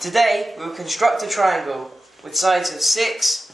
Today we will construct a triangle with sides of 6,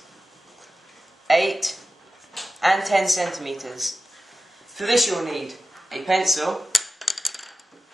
8 and 10 centimetres. For this you'll need a pencil,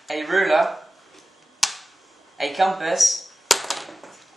a ruler, a compass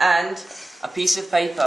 and a piece of paper.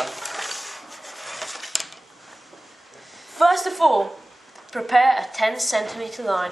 First of all, prepare a 10 centimetre line.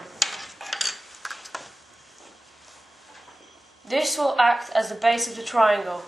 This will act as the base of the triangle.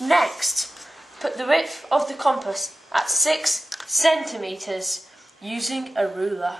Next, put the width of the compass at 6 centimetres using a ruler.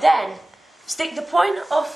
Then, stick the point of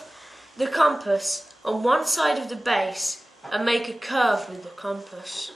the compass on one side of the base and make a curve with the compass.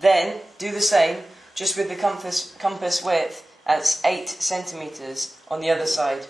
Then do the same just with the compass, compass width at 8 centimetres on the other side.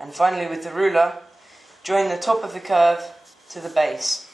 And finally with the ruler, join the top of the curve to the base.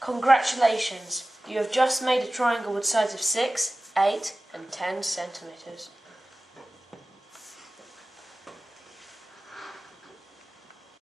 Congratulations, you have just made a triangle with sides of 6, 8 and 10 centimetres.